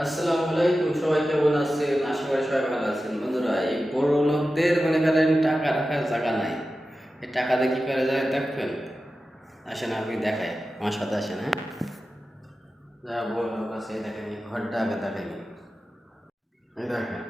আসসালামু আলাইকুম, সবাই কেমন আছেন? আশা করি সবাই ভালো আছেন। বন্ধুরা, এই বড় লোকদের মনে করেন টাকা রাখার জায়গা নাই। এই টাকা দিয়ে কি করে যায় দেখবেন আসেন, আপনি দেখায় আমার সাথে আসেন হ্যাঁ? যা বড় লোক আছে, দেখেন ঘরটা আগে দেখেন দেখেন,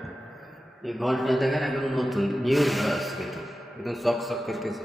এই ঘরটা দেখেন, একদম নতুন নিউ গাছ কিন্তু, একদম চক চক করতেছে।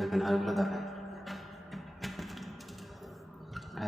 দেখেন আরেকগুলো দেখেন এই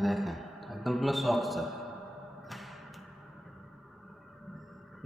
দেখেন একদম পুরো শখ শখ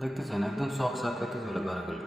দেখতেছেন একদম শখ শখ করতে চলে ঘরগুলো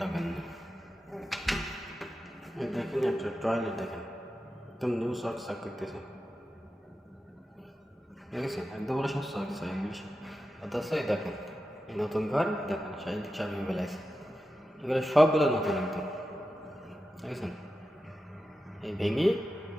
দেখেন না। এই দেখেন একটা টয়লেট দেখেন একদম নিউ শখ শখ করতেছে দেখেছেন একদম পুরো সব শখ শখ ইংলিশ অথচ এই দেখেন এই নতুন ঘর দেখেন সাহিত্য চাবি বেলাইছে এগুলো সবগুলো নতুন একদম দেখেছেন? এই ভেঙে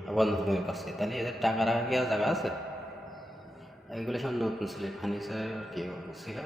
আবার নতুন পাচ্ছে তাহলে এদের টাকা রাখা কি আর জায়গা আছে? এগুলো সব নতুন ছিল। ফার্নিচার কি ছিল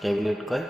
ক্যাবিনেট কয়?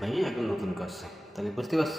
ভেঙে একদম নতুন করছে। তাহলে বুঝতে পারছ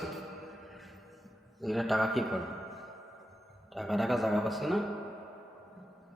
এগুলো টাকা কী করবে টাকা রাখা জায়গা পাচ্ছে না,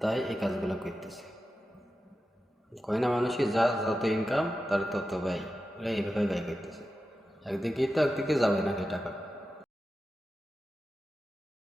তাই এই কাজগুলো করতেছে। কয় না মানুষই যা, যত ইনকাম তার তত ব্যয়। ওরা এইভাবে ব্যয় করতেছে। একদিকেই তো একদিকে যাবে নাকি টাকা।